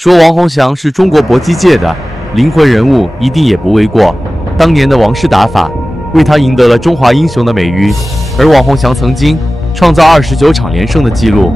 说王洪祥是中国搏击界的灵魂人物，一定也不为过。当年的王式打法，为他赢得了中华英雄的美誉。而王洪祥曾经创造二十九场连胜的记录，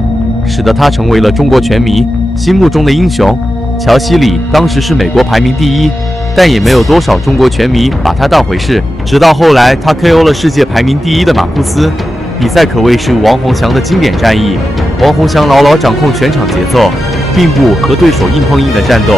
使得他成为了中国拳迷心目中的英雄。乔西里当时是美国排名第一，但也没有多少中国拳迷把他当回事。直到后来，他 KO 了世界排名第一的马库斯，比赛可谓是王洪祥的经典战役。王洪祥牢牢掌控全场节奏。并不和对手硬碰硬的战斗，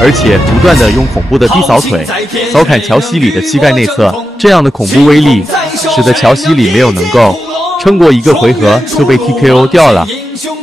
而且不断的用恐怖的低扫腿扫砍乔西里的膝盖内侧，这样的恐怖威力，使得乔西里没有能够撑过一个回合就被 TKO 掉了。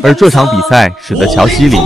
而这场比赛使得乔西里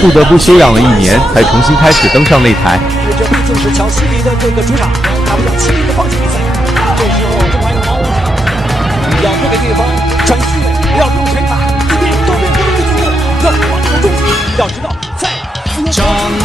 不得不休养了一年，才重新开始登上擂台。这毕竟是乔西里的这个主场，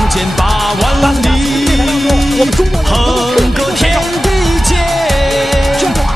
剑八万里，横隔天地间，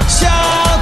侠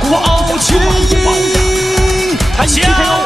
骨傲群英，江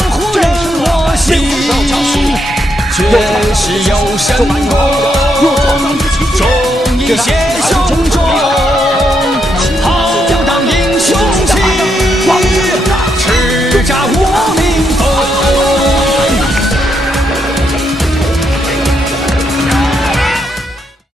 湖任我行。绝世有神功，忠义写兄。